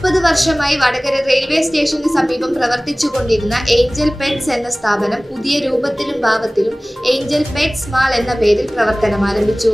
മുപ്പത് വർഷമായി വടകര റെയിൽവേ സ്റ്റേഷന് സമീപം പ്രവർത്തിച്ചുകൊണ്ടിരുന്ന ഏഞ്ചൽ പെറ്റ്സ് എന്ന സ്ഥാപനം പുതിയ രൂപത്തിലും ഭാവത്തിലും ഏഞ്ചൽ പെറ്റ്സ് മാൾ എന്ന പേരിൽ പ്രവർത്തനം ആരംഭിച്ചു.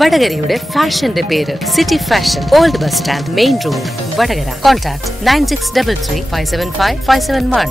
വടകരയുടെ ഫാഷന്റെ പേര് city fashion old bus stand main road Vadakara. Contact nine six double three five seven five five seven one.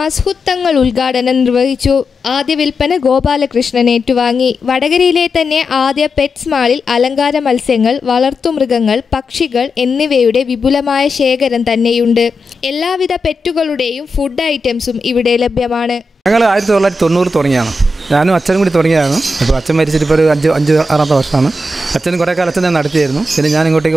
Mashhood Thangal ഉദ്ഘാടനം നിർവഹിച്ചു. ആദ്യ വിൽപ്പന ഗോപാലകൃഷ്ണൻ ഏറ്റുവാങ്ങി. വടകരയിലെ തന്നെ ആദ്യ പെറ്റ്സ് മാളിൽ അലങ്കാര മത്സ്യങ്ങൾ വളർത്തുമൃഗങ്ങൾ പക്ഷികൾ എന്നിവയുടെ വിപുലമായ ശേഖരം തന്നെയുണ്ട്. എല്ലാവിധ പെറ്റുകളുടെയും ഫുഡ് ഐറ്റംസും ഇവിടെ ലഭ്യമാണ്. ഞങ്ങൾ ആയിരത്തി തൊള്ളായിരത്തി തൊണ്ണൂറ് തുടങ്ങിയാണ്. ഞാനും അച്ഛനും കൂടി തുടങ്ങിയതാണ്. അപ്പോൾ അച്ഛൻ മരിച്ചിട്ട് ഇപ്പോൾ ഒരു അഞ്ച് അഞ്ച് ആറാമത്തെ വർഷമാണ്. അച്ഛനും കുറേ കാലം അച്ഛൻ നടത്തിയായിരുന്നു. പിന്നെ ഞാൻ ഇങ്ങോട്ടേക്ക്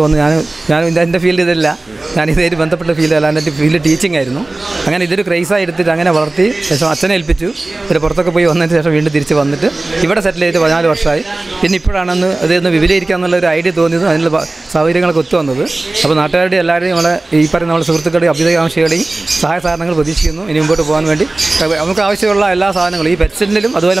വന്ന്. ഞാൻ ഞാൻ എന്റെ ഫീൽഡ് ഇതല്ല. ഞാൻ ഇതായിട്ട് ബന്ധപ്പെട്ട ഫീൽഡ് അല്ല. എന്റെ ഫീൽഡ് ടീച്ചിങ് ആയിരുന്നു. അങ്ങനെ ഇതൊരു ക്രൈസായി എടുത്തിട്ട് അങ്ങനെ വളർത്തി. ശേഷം അച്ഛനെ ഏൽപ്പിച്ചു. ഒരു പുറത്തൊക്കെ പോയി വന്നതിന് ശേഷം വീണ്ടും തിരിച്ച് വന്നിട്ട് ഇവിടെ സെറ്റിൽ ചെയ്ത് പതിനാല് വർഷമായി. പിന്നെ ഇപ്പോഴാണെന്ന് അതൊന്ന് വിപുലീകരിക്കുക എന്നുള്ള ഒരു ഐഡിയ തോന്നിയത് അതിനുള്ള സൗകര്യങ്ങളൊക്കെ ഒത്തു വന്നത്. അപ്പോൾ നാട്ടുകാരുടെ എല്ലാവരുടെയും നമ്മളെ ഈ പറയുന്ന നമ്മുടെ സുഹൃത്തുക്കളുടെയും അഭ്യുദയകാംക്ഷികളുടെയും സഹായ സഹകരണങ്ങൾ പ്രതീക്ഷിക്കുന്നു. ഇനി മുമ്പോട്ട് പോകാൻ വേണ്ടി. നമുക്ക് ആവശ്യമുള്ള എല്ലാ സാധനങ്ങളും ഈ പെറ്റ്സിന്റെയും അതുപോലെ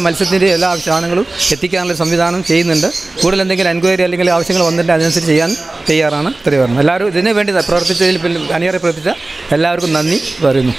മത്സ്യത്തിന്റെയും എല്ലാ സാധനങ്ങളും എത്തിക്കാനുള്ള സംവിധാനം ചെയ്യുന്നുണ്ട്. കൂടുതൽ എന്തെങ്കിലും എൻക്വയറി അല്ലെങ്കിൽ ആവശ്യങ്ങൾ വന്നിട്ട് അതിനനുസരിച്ച് ചെയ്യാൻ തയ്യാറാണ് പറയുന്നത്. എല്ലാവരും ഇതിനു വേണ്ടി പ്രവർത്തിച്ചതിൽ അണിയറെ പ്രവർത്തിച്ച എല്ലാവർക്കും നന്ദി പറയുന്നു.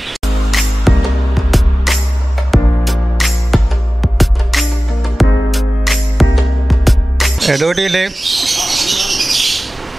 എടോടിയിൽ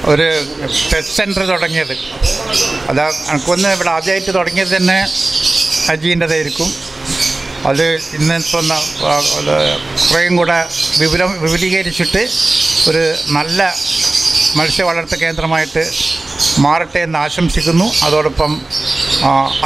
ഒരു പെറ്റ് സെന്റർ തുടങ്ങിയത്. അതാ എനിക്കൊന്ന് ഇവിടെ ആദ്യമായിട്ട് തുടങ്ങിയത് തന്നെ അജീന്റെതായിരിക്കും അത് ഇന്ന് ന- ആ, അത് കുറേയും കൂടെ വിപുലം വിപുലീകരിച്ചിട്ട് ഒരു നല്ല മത്സ്യ വളർത്ത കേന്ദ്രമായിട്ട് മാറട്ടെ എന്ന് ആശംസിക്കുന്നു. അതോടൊപ്പം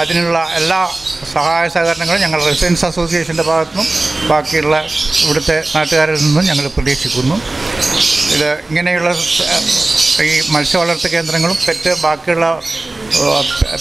അതിനുള്ള എല്ലാ സഹായ സഹകരണങ്ങളും ഞങ്ങൾ റെസിഡൻസ് അസോസിയേഷന്റെ ഭാഗത്തുനിന്നും ബാക്കിയുള്ള ഇവിടുത്തെ നാട്ടുകാരിൽ നിന്നും ഞങ്ങൾ പ്രതീക്ഷിക്കുന്നു. ഇത് ഇങ്ങനെയുള്ള ഈ മത്സ്യ വളർത്ത കേന്ദ്രങ്ങളും പെറ്റ് ബാക്കിയുള്ള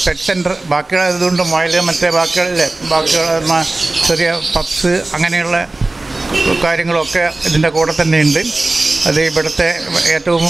പെറ്റ് സെന്റർ ബാക്കിയുള്ള ഇതുകൊണ്ട് മുയൽ മറ്റേ ബാക്കിയുള്ള ബാക്കിയുള്ള ചെറിയ പപ്സ് അങ്ങനെയുള്ള കാര്യങ്ങളൊക്കെ ഇതിന്റെ കൂടെ തന്നെയുണ്ട് അത് ഇവിടുത്തെ ഏറ്റവും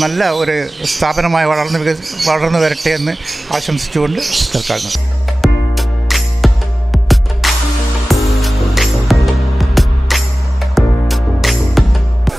നല്ല ഒരു സ്ഥാപനമായി വളർന്നു വളർന്നു വരട്ടെ എന്ന് ആശംസിച്ചുകൊണ്ട് തൽക്കാലം.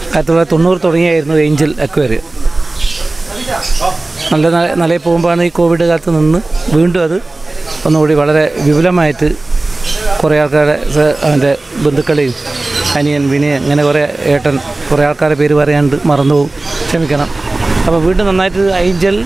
ആയിരത്തി തൊള്ളായിരത്തി തൊണ്ണൂറ് തുടങ്ങിയായിരുന്നു ഏഞ്ചൽ അക്വേറിയം നല്ല നിലയിൽ പോകുമ്പോഴാണ് ഈ കോവിഡ് കാലത്ത് നിന്ന് വീണ്ടും അത് ഒന്നുകൂടി വളരെ വിപുലമായിട്ട് കുറേ ആൾക്കാരുടെ അവന്റെ ബന്ധുക്കളെയും അനിയൻ വിനയൻ അങ്ങനെ കുറേ ഏട്ടൻ കുറേ ആൾക്കാരെ പേര് പറയാണ്ട് മറന്നു പോകും ക്ഷമിക്കണം. അപ്പോൾ വീണ്ടും നന്നായിട്ട് ഐഞ്ചൽ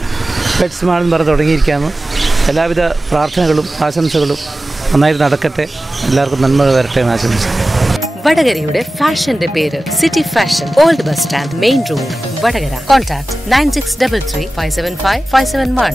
പെറ്റ്സ് മാൾ എന്ന് പറഞ്ഞ് തുടങ്ങിയിരിക്കുകയാണ്. എല്ലാവിധ പ്രാർത്ഥനകളും ആശംസകളും നന്നായിട്ട് നടക്കട്ടെ. എല്ലാവർക്കും നന്മ വരട്ടെ എന്ന് ആശംസിക്കുന്നു. വടകരയുടെ ഫാഷന്റെ പേര് city fashion old bus stand main road Vadakara. Contact nine six double three five seven five five seven one.